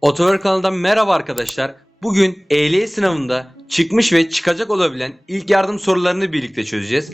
Otover kanalından merhaba arkadaşlar. Bugün ehliyet sınavında çıkmış ve çıkacak olabilen ilk yardım sorularını birlikte çözeceğiz.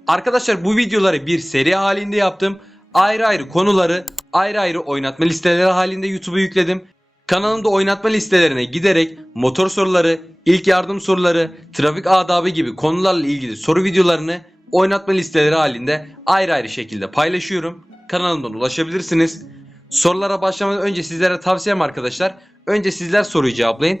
Arkadaşlar bu videoları bir seri halinde yaptım. Ayrı ayrı konuları ayrı ayrı oynatma listeleri halinde YouTube'a yükledim. Kanalımda oynatma listelerine giderek motor soruları, ilk yardım soruları, trafik adabı gibi konularla ilgili soru videolarını oynatma listeleri halinde ayrı ayrı şekilde paylaşıyorum. Kanalımdan ulaşabilirsiniz. Sorulara başlamadan önce sizlere tavsiyem arkadaşlar. Önce sizler soruyu cevaplayın.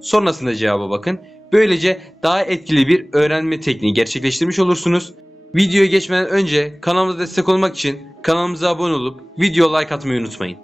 Sonrasında cevaba bakın. Böylece daha etkili bir öğrenme tekniği gerçekleştirmiş olursunuz. Videoya geçmeden önce kanalımıza destek olmak için kanalımıza abone olup video like atmayı unutmayın.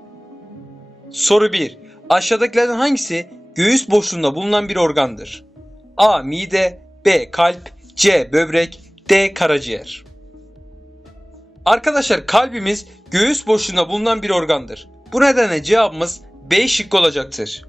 Soru 1. Aşağıdakilerden hangisi göğüs boşluğunda bulunan bir organdır? A. Mide B. Kalp C. Böbrek D. Karaciğer Arkadaşlar kalbimiz göğüs boşluğunda bulunan bir organdır. Bu nedenle cevabımız B şıkkı olacaktır.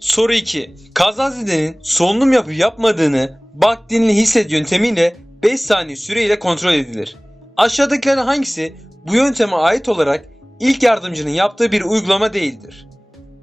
Soru 2. Kazazedenin solunum yapıp yapmadığını bak dinle hisset yöntemiyle 5 saniye süreyle kontrol edilir. Aşağıdakilerden hangisi bu yönteme ait olarak ilk yardımcının yaptığı bir uygulama değildir?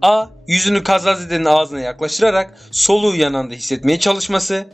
A. Yüzünü kazazedenin ağzına yaklaştırarak soluğu yanında hissetmeye çalışması.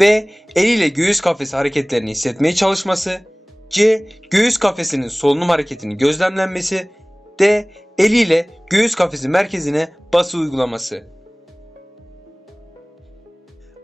B. Eliyle göğüs kafesi hareketlerini hissetmeye çalışması. C. Göğüs kafesinin solunum hareketini gözlemlenmesi. D. Eliyle göğüs kafesi merkezine bası uygulaması.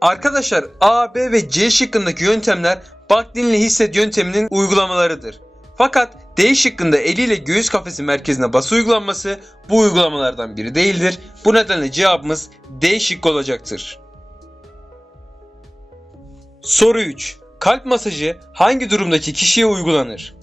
Arkadaşlar A, B ve C şıkkındaki yöntemler bak dinle hisset yönteminin uygulamalarıdır. Fakat D şıkkında eliyle göğüs kafesi merkezine bası uygulanması bu uygulamalardan biri değildir. Bu nedenle cevabımız D şıkkı olacaktır. Soru 3. Kalp masajı hangi durumdaki kişiye uygulanır?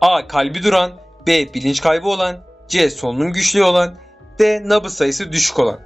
A. Kalbi duran B. Bilinç kaybı olan C. Solunum güçlüğü olan D. Nabız sayısı düşük olan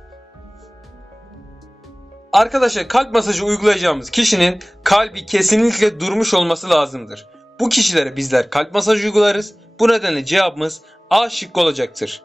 Arkadaşlar kalp masajı uygulayacağımız kişinin kalbi kesinlikle durmuş olması lazımdır. Bu kişilere bizler kalp masajı uygularız. Bu nedenle cevabımız A şıkkı olacaktır.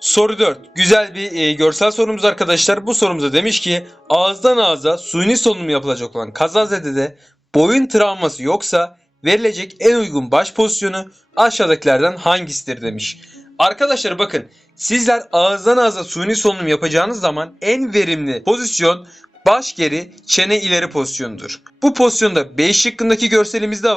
Soru 4. Güzel bir e, görsel sorumuz arkadaşlar. Bu sorumuzda demiş ki ağızdan ağza suni solunum yapılacak olan kazazedede boyun travması yoksa verilecek en uygun baş pozisyonu aşağıdakilerden hangisidir demiş. Arkadaşlar bakın sizler ağızdan ağza suni solunum yapacağınız zaman en verimli pozisyon baş geri çene ileri pozisyonudur. Bu pozisyonda B şıkkındaki görselimizde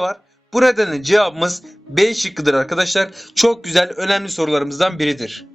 var. Bu nedenle cevabımız B şıkkıdır arkadaşlar. Çok güzel önemli sorularımızdan biridir.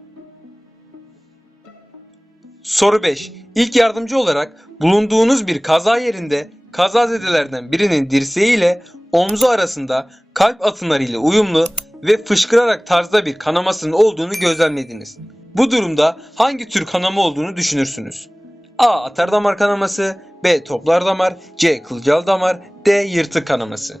Soru 5. İlk yardımcı olarak bulunduğunuz bir kaza yerinde kazazedelerden birinin dirseği ile omzu arasında kalp atımları ile uyumlu ve fışkırarak tarzda bir kanamasının olduğunu gözlemlediniz. Bu durumda hangi tür kanama olduğunu düşünürsünüz? A. Atar damar kanaması B. Toplar damar C. Kılcal damar D. Yırtık kanaması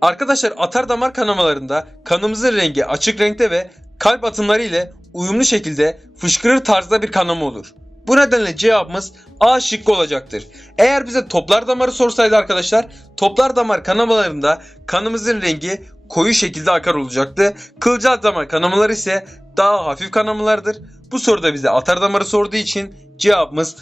Arkadaşlar atar damar kanamalarında kanımızın rengi açık renkte ve kalp atımları ile uyumlu şekilde fışkırır tarzda bir kanama olur. Bu nedenle cevabımız A şıkkı olacaktır. Eğer bize toplar damarı sorsaydı arkadaşlar toplar damar kanamalarında kanımızın rengi koyu şekilde akar olacaktı. Kılcal damar kanamaları ise daha hafif kanamalardır. Bu soruda bize atar damarı sorduğu için cevabımız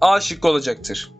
A şıkkı olacaktır.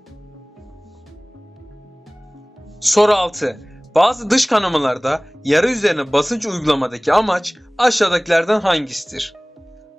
Soru 6. Bazı dış kanamalarda yara üzerine basınç uygulamadaki amaç aşağıdakilerden hangisidir?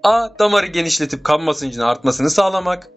A. Damarı genişletip kan basıncının artmasını sağlamak.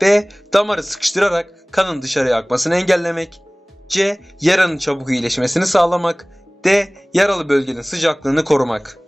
B. Damarı sıkıştırarak kanın dışarıya akmasını engellemek. C. Yaranın çabuk iyileşmesini sağlamak. D. Yaralı bölgenin sıcaklığını korumak.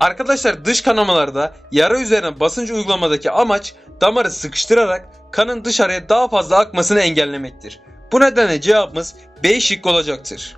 Arkadaşlar dış kanamalarda yara üzerine basınç uygulamadaki amaç damarı sıkıştırarak kanın dışarıya daha fazla akmasını engellemektir. Bu nedenle cevabımız B şıkkı olacaktır.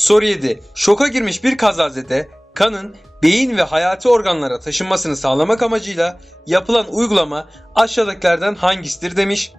Soru 7. Şoka girmiş bir kazazede kanın beyin ve hayati organlara taşınmasını sağlamak amacıyla yapılan uygulama aşağıdakilerden hangisidir demiş.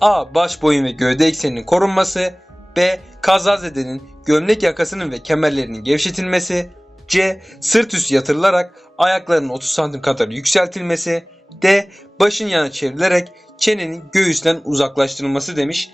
A. Baş boyun ve gövde ekseninin korunması. B. Kazazedenin gömlek yakasının ve kemerlerinin gevşetilmesi. C. Sırt üstü yatırılarak ayaklarının 30 santim kadar yükseltilmesi. D. Başın yana çevrilerek çenenin göğüsten uzaklaştırılması demiş.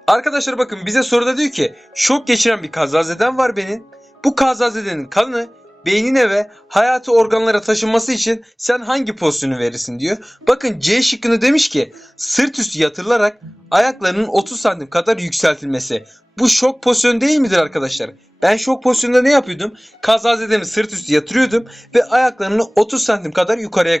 Arkadaşlar bakın bize soruda diyor ki şok geçiren bir kazazeden var benim. Bu kazazedenin kanı beynine ve hayati organlara taşınması için sen hangi pozisyonu verirsin diyor. Bakın C şıkkını demiş ki sırt üstü yatırılarak ayaklarının 30 santim kadar yükseltilmesi. Bu şok pozisyonu değil midir arkadaşlar? Ben şok pozisyonunda ne yapıyordum? Kazazedemi sırt üstü yatırıyordum ve ayaklarını 30 santim kadar yukarıya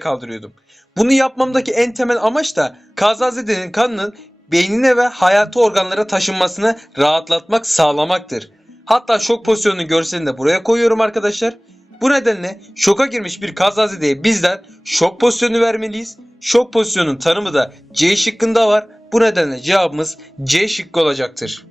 kaldırıyordum. Bunu yapmamdaki en temel amaç da kazazedenin kanının beynine ve hayati organlara taşınmasını rahatlatmak, sağlamaktır. Hatta şok pozisyonunun görselini de buraya koyuyorum arkadaşlar. Bu nedenle şoka girmiş bir kazazedeye bizler şok pozisyonu vermeliyiz. Şok pozisyonunun tanımı da C şıkkında var. Bu nedenle cevabımız C şıkkı olacaktır.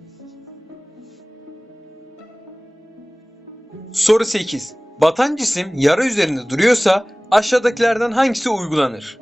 Soru 8. Batan cisim yara üzerinde duruyorsa aşağıdakilerden hangisi uygulanır?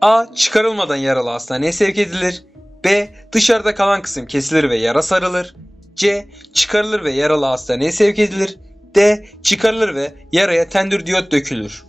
A. Çıkarılmadan yaralı hastaneye sevk edilir. B. Dışarıda kalan kısım kesilir ve yara sarılır. C. Çıkarılır ve yaralı hastaneye sevk edilir. D. Çıkarılır ve yaraya tendür diyot dökülür.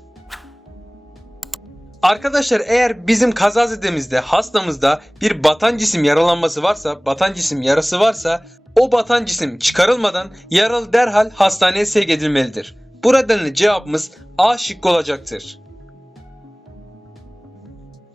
Arkadaşlar eğer bizim kazazedemizde hastamızda bir batan cisim yaralanması varsa, batan cisim yarası varsa o batan cisim çıkarılmadan yaralı derhal hastaneye sevk edilmelidir. Bu nedenle cevabımız A şıkkı olacaktır.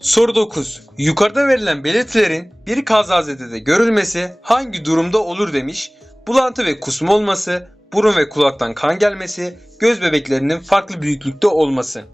Soru 9. Yukarıda verilen belirtilerin bir kazazedede görülmesi hangi durumda olur demiş. Bulantı ve kusma olması, burun ve kulaktan kan gelmesi, göz bebeklerinin farklı büyüklükte olması.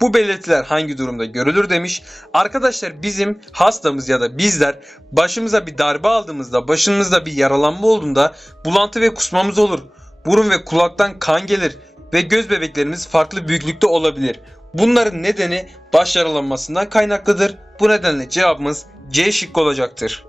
Bu belirtiler hangi durumda görülür demiş. Arkadaşlar bizim hastamız ya da bizler başımıza bir darbe aldığımızda, başımızda bir yaralanma olduğunda bulantı ve kusmamız olur. Burun ve kulaktan kan gelir ve göz bebeklerimiz farklı büyüklükte olabilir. Bunların nedeni baş yaralanmasından kaynaklıdır. Bu nedenle cevabımız C şıkkı olacaktır.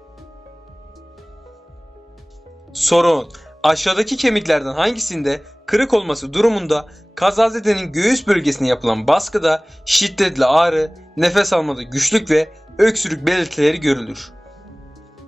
Soru 10. Aşağıdaki kemiklerden hangisinde kırık olması durumunda kazazedenin göğüs bölgesine yapılan baskıda şiddetli ağrı, nefes almada güçlük ve öksürük belirtileri görülür?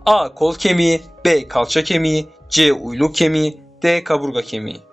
A. Kol kemiği B. Kalça kemiği C. Uyluk kemiği D. Kaburga kemiği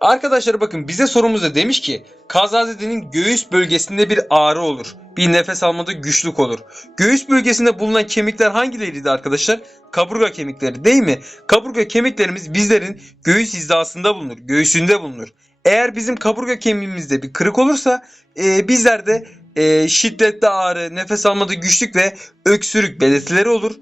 Arkadaşlar bakın bize sorumuzda demiş ki kazazedenin göğüs bölgesinde bir ağrı olur. Bir nefes almada güçlük olur. Göğüs bölgesinde bulunan kemikler hangileriydi arkadaşlar? Kaburga kemikleri değil mi? Kaburga kemiklerimiz bizlerin göğüs hizasında bulunur. Göğsünde bulunur. Eğer bizim kaburga kemiğimizde bir kırık olursa e, bizlerde e, şiddetli ağrı, nefes almada güçlük ve öksürük belirtileri olur.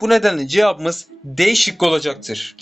Bu nedenle cevabımız D şıkkı olacaktır.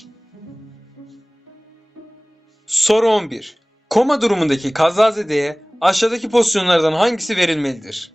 Soru 11. Koma durumundaki kazazedeye aşağıdaki pozisyonlardan hangisi verilmelidir?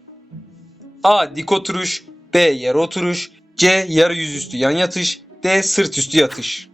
A. Dik oturuş B. Yarı oturuş C. Yarı yüzüstü yan yatış D. Sırt üstü yatış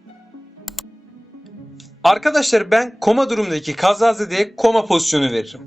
Arkadaşlar ben koma durumundaki kazazedeye koma pozisyonu veririm.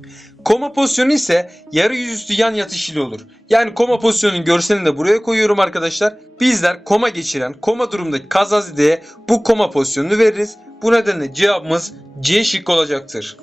Koma pozisyonu ise yarı yüzüstü yan yatış ile olur. Yani koma pozisyonunun görselini de buraya koyuyorum arkadaşlar. Bizler koma geçiren koma durumundaki kazazedeye bu koma pozisyonunu veririz. Bu nedenle cevabımız C şıkkı olacaktır.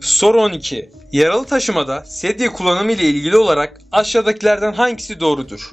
Soru 12. Yaralı taşımada sedye kullanımı ile ilgili olarak aşağıdakilerden hangisi doğrudur?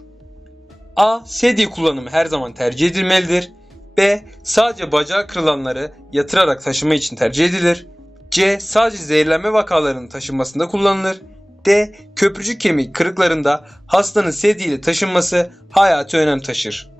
A. Sedye kullanımı her zaman tercih edilmelidir. B. Sadece bacağı kırılanları yatırarak taşıma için tercih edilir. C. Sadece zehirlenme vakalarının taşınmasında kullanılır. D. Köprücük kemiği kırıklarında hastanın sedye ile taşınması hayati önem taşır.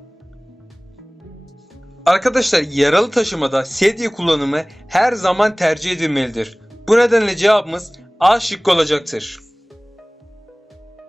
Arkadaşlar yaralı taşımada sedye kullanımı her zaman tercih edilmelidir. Bu nedenle cevabımız A şıkkı olacaktır.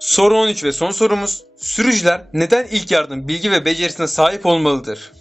Soru 13 ve son sorumuz. Sürücüler neden ilk yardım bilgi ve becerisine sahip olmalıdır?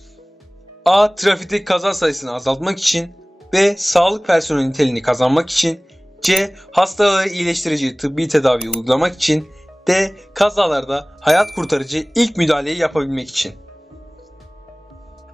A. Trafikteki kaza sayısını azaltmak için B. Sağlık personeli niteliğini kazanmak için C. Hastalığı iyileştirici tıbbi tedavi uygulamak için D. Kazalarda hayat kurtarıcı ilk müdahaleyi yapabilmek için.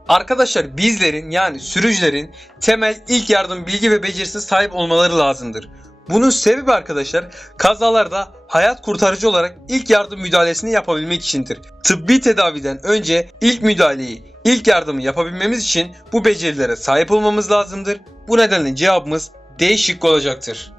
Arkadaşlar bizlerin yani sürücülerin temel ilk yardım bilgi ve becerisine sahip olmaları lazımdır. Bunun sebebi arkadaşlar kazalarda hayat kurtarıcı olarak ilk yardım müdahalesini yapabilmek içindir. Tıbbi tedaviden önce ilk müdahaleyi, ilk yardımı yapabilmemiz için bu becerilere sahip olmamız lazımdır. Bu nedenle cevabımız D şıkkı olacaktır.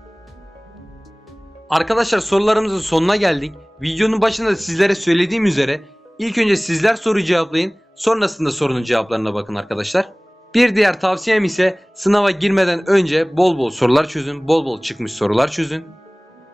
Arkadaşlar sorularımızın sonuna geldik. Videonun başında da sizlere söylediğim üzere ilk önce sizler soruyu cevaplayın. Sonrasında sorunun cevaplarına bakın arkadaşlar. Bir diğer tavsiyem ise sınava girmeden önce bol bol sorular çözün. Bol bol çıkmış sorular çözün.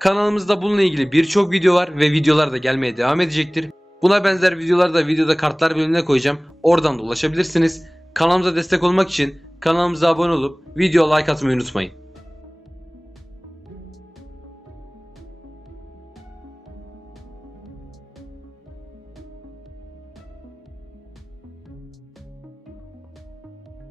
Kanalımızda bununla ilgili birçok video var ve videolar da gelmeye devam edecektir. Buna benzer videoları da videoda kartlar bölümüne koyacağım. Oradan da ulaşabilirsiniz. Kanalımıza destek olmak için kanalımıza abone olup video like atmayı unutmayın.